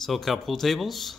SoCal Pool Tables,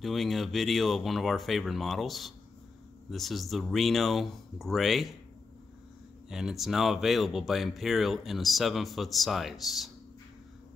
doing a video of one of our favorite models. This is the Reno Gray, and it's now available by Imperial in a 7 foot size.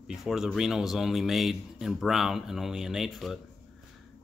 Before the Reno was only made in brown and only an 8 foot.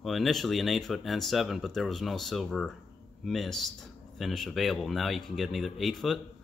Well, initially an 8 foot and 7, but there was no silver mist finish available. Now you can get an either 8 foot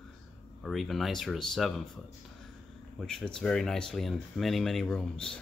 or even nicer a 7 foot, which fits very nicely in many, many rooms.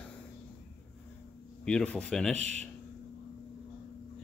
Beautiful finish.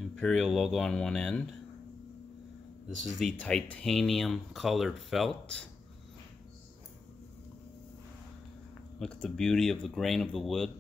Imperial logo on one end. This is the titanium colored felt. Look at the beauty of the grain of the wood.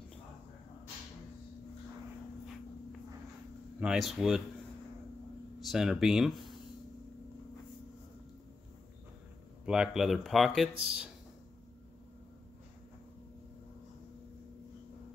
Nice wood center beam. Black leather pockets.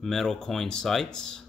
Metal coin sights.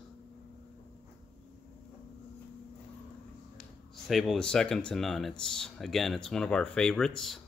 This table is second to none. It's, again, it's one of our favorites.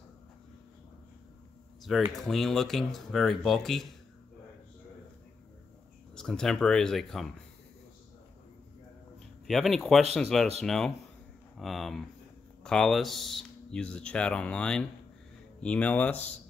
It's very clean looking, very bulky. As contemporary as they come. If you have any questions, let us know. Um, call us, use the chat online, email us.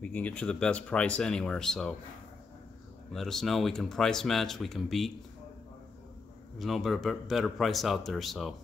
We can get you the best price anywhere, so let us know. We can price match. We can beat. There's no better, better price out there, so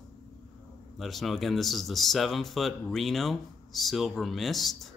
let us know. Again, this is the 7-foot Reno Silver Mist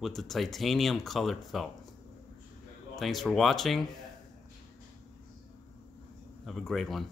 with the titanium colored felt. Thanks for watching. Have a great one.